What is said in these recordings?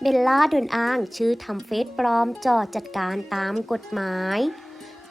เบลล่าโดนอ้างชื่อทำเฟซปลอมจอจัดการตามกฎหมาย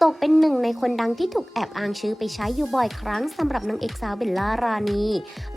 ตกเป็นหนึ่งในคนดังที่ถูกแอบอ้างชื่อไปใช้อยู่บ่อยครั้งสำหรับนางเอกสาวเบลล่ารานี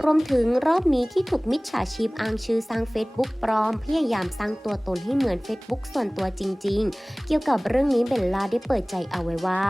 รวมถึงรอบนี้ที่ถูกมิจฉาชีพอ้างชื่อสร้าง Facebook ปลอม พยายามสร้างตัวตนให้เหมือน Facebook ส่วนตัวจริง ๆ เกี่ยวกับเรื่องนี้เบลล่าได้เปิดใจเอาไว้ว่า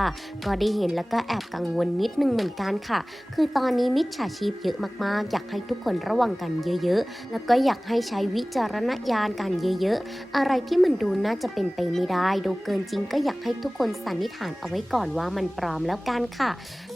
ก็ได้เห็นแล้วก็แอบกังวลนิดนึงเหมือนกันค่ะ คือตอนนี้มิจฉาชีพเยอะมากๆ อยากให้ทุกคนระวังกันเยอะๆ แล้วก็อยากให้ใช้วิจารณญาณกันเยอะๆ อะไรที่มันดูน่าจะเป็นไปไม่ได้ ดูเกินจริงก็อยากให้ทุกคนสันนิษฐานเอาไว้ก่อนว่ามันปลอมแล้วกันค่ะ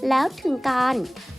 แล้วถึงการ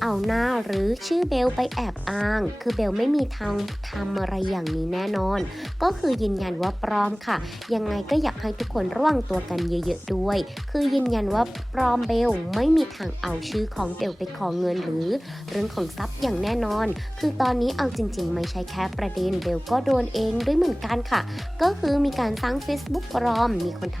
เอาหน้าหรือชื่อเบลไปแอบอ้าง คือเบลไม่มีทางทำอะไรอย่างนี้แน่นอน ก็คือยืนยันว่าปลอมค่ะ ยังไงก็อยากให้ทุกคนระวังตัวกันเยอะๆด้วย คือยืนยันว่าปลอมเบลไม่มีทางเอาชื่อของเบลไปขอเงินหรือ เรื่องของทรัพย์อย่างแน่นอน คือตอนนี้เอาจริง ๆ ไม่ใช่แค่ประเด็นเบลก็โดนเองด้วยเหมือนกันค่ะ ก็คือมีการสร้าง Facebook ปลอม มีคนท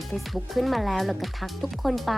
ำ Facebook ขึ้นมาแล้วแล้วก็ทักทุกคนไป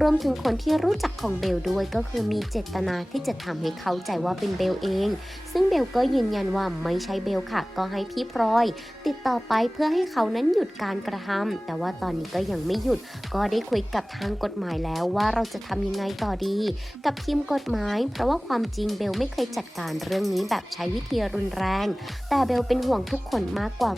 รวมถึงคนที่รู้จักของเบลด้วยก็คือมีเจตนาที่จะทำให้เข้าใจว่าเป็นเบลเอง ซึ่งเบลก็ยืนยันว่าไม่ใช่เบลค่ะ ก็ให้พี่พลอย ติดต่อไปเพื่อให้เขานั้นหยุดการกระทำแต่ว่าตอนนี้ก็ยังไม่หยุด ก็ได้คุยกับทางกฎหมายแล้วว่าเราจะทำยังไงต่อดี กับทีมกฎหมาย เพราะว่าความจริงเบลไม่เคยจัดการเรื่องนี้แบบใช้วิธีรุนแรง แต่เบลเป็นห่วงทุกคนมากกว่า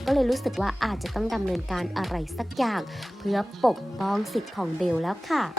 ก็เลยรู้สึกว่าอาจจะต้องดำเนินการอะไรสักอย่าง เพื่อปกป้องสิทธิ์ของเบลแล้ว卡。